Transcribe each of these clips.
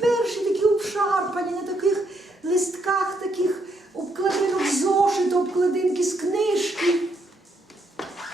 перші такі обшарпані, на таких листках, таких обкладинок зошит, обкладинки з книжки.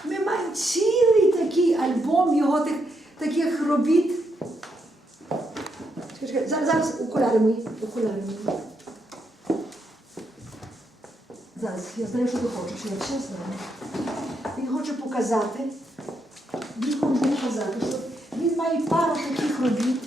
Ми маємо цілий такий альбом його тих, таких робіт. Зараз, зараз окуляри мої, окуляри мої. Зараз, я знаю, що ти хочеш, я все знаю. Він хоче показати, він хоче показати, що він має пару таких робіт.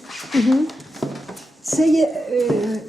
Це є, е,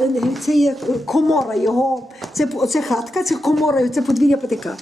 е, це є комора його, це, це хатка, це комора, це подвір'я патика.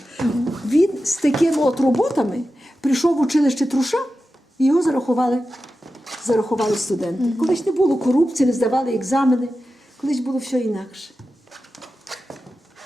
Він з такими от роботами прийшов в училище Труша і його зарахували, зарахували студенти. Колись не було корупції, не здавали екзамени, колись було все інакше.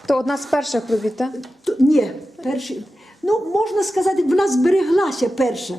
То одна з перших робіт, так? Ні, перший. Ну, можна сказати, вона збереглася перша,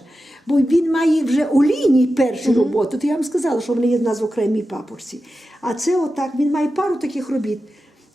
бо він має вже у лінії перші роботи. То я вам сказала, що є в нас в окремій папорці. А це отак, він має пару таких робіт,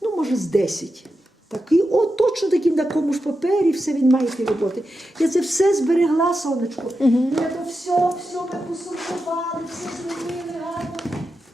ну, може, з 10. Такий, о, точно такі на такому ж папері, все він має ті роботи. Я це все зберегла, сонечко. Я то все, все ми посортували, все зробили гарно.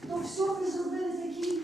То все ми зробили такий,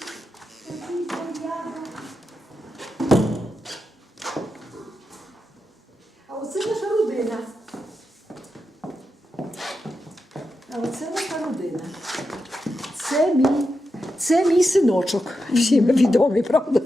такий порядок. А оце наша родина. А це наша родина. Це мій, це мій синочок. Всім відомий, правда?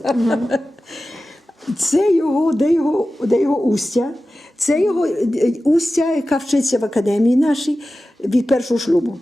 Це його, де його, де його устя. Це його е, устя, яка вчиться в академії нашій від першого шлюбу.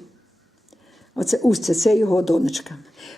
Оце устя, це його донечка.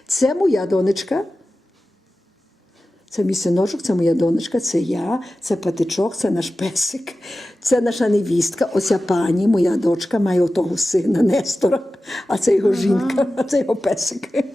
Це моя донечка. Це мій синочок, це моя донечка, це я, це патичок, це наш песик, це наша невістка, оця пані, моя дочка, має отого сина Нестора, а це його жінка, а це його песик.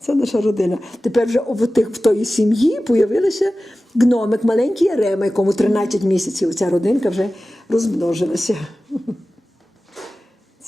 Це наша родина. Тепер вже в, тих, в тої сім'ї появилися гномик, маленький Ярема, якому 13 місяців. Оця родинка вже розмножилася.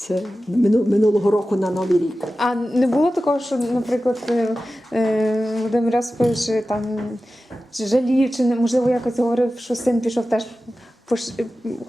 Це минулого року на Новий рік. А не було такого, що, наприклад, е, е, Володимир Йосипович е, там жалів, чи не можливо якось говорив, що син пішов теж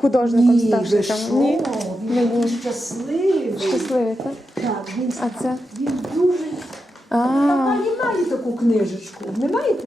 художником ставши там. Ні, Він був щасливий. Щасливий, так? Так, він, А це? він дуже. А. Та має, має таку книжечку. Не маєте?